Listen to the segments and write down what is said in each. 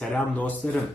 Selam dostlarım.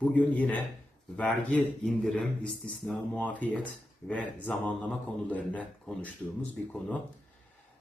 Bugün yine vergi, indirim, istisna, muafiyet ve zamanlama konularını konuştuğumuz bir konu.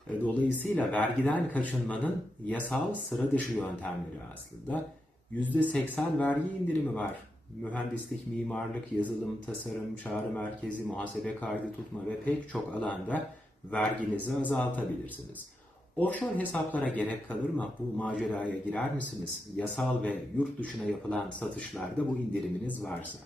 E, Dolayısıyla vergiden kaçınmanın yasal sıra dışı yöntemleri aslında. %80 vergi indirimi var. Mühendislik, mimarlık, yazılım, tasarım, çağrı merkezi, muhasebe kaydı tutma ve pek çok alanda verginizi azaltabilirsiniz. Offshore hesaplara gerek kalır mı? Bu maceraya girer misiniz? Yasal ve yurt dışına yapılan satışlarda bu indiriminiz varsa.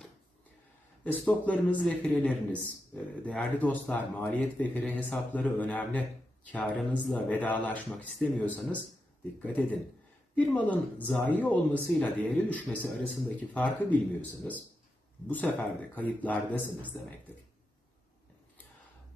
E, stoklarınız ve fireleriniz, e, değerli dostlar, maliyet ve fire hesapları önemli. Karınızla vedalaşmak istemiyorsanız dikkat edin. Bir malın zayi olmasıyla değeri düşmesi arasındaki farkı bilmiyorsanız bu sefer de kayıplardasınız demektir.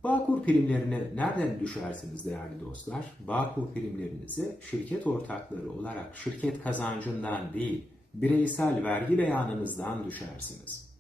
Bağkur primlerini nereden düşersiniz değerli dostlar? Bağkur primlerinizi şirket ortakları olarak şirket kazancından değil, bireysel vergi beyanınızdan düşersiniz.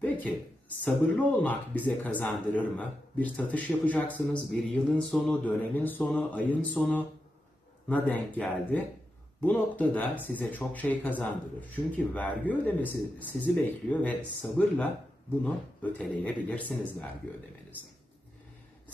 Peki sabırlı olmak bize kazandırır mı? Bir satış yapacaksınız, bir yılın sonu, dönemin sonu, ayın sonuna denk geldi. Bu noktada size çok şey kazandırır. Çünkü vergi ödemesi sizi bekliyor ve sabırla bunu öteleyebilirsiniz vergi ödemenizi.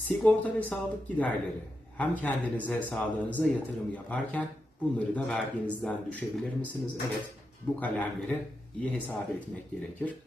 Sigorta ve sağlık giderleri hem kendinize, sağlığınıza yatırım yaparken bunları da verginizden düşebilir misiniz? Evet, bu kalemleri iyi hesap etmek gerekir.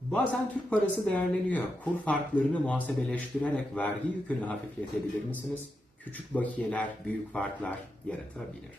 Bazen Türk parası değerleniyor. Kur farklarını muhasebeleştirerek vergi yükünü hafifletebilir misiniz? Küçük bakiyeler büyük farklar yaratabilir.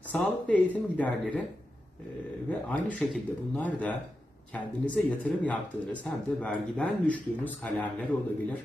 Sağlık ve eğitim giderleri e, ve aynı şekilde bunlar da kendinize yatırım yaptığınız hem de vergiden düştüğünüz kalemler olabilir.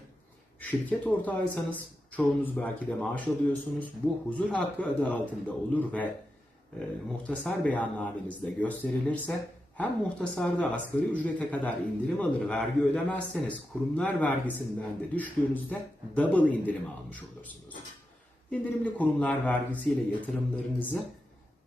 Şirket ortağıysanız çoğunuz belki de maaş alıyorsunuz. Bu huzur hakkı adı altında olur ve e, muhtasar beyannamenizde gösterilirse hem muhtasarda asgari ücrete kadar indirim alır vergi ödemezseniz kurumlar vergisinden de düştüğünüzde double indirim almış olursunuz. İndirimli kurumlar vergisiyle yatırımlarınızı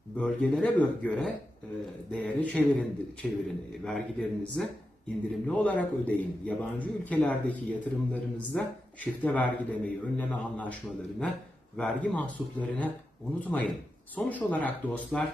bölgelere bö- göre e, değere çevirin, çevirin vergilerinizi indirimli olarak ödeyin. Yabancı ülkelerdeki yatırımlarınızda çifte vergilemeyi önleme anlaşmalarını, vergi mahsuplarını unutmayın. Sonuç olarak dostlar,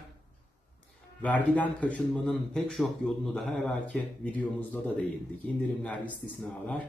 vergiden kaçınmanın pek çok yolunu daha evvelki videomuzda da değindik. İndirimler, istisnalar,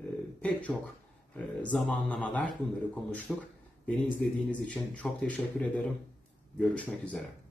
e, pek çok e, zamanlamalar bunları konuştuk. Beni izlediğiniz için çok teşekkür ederim. Görüşmek üzere.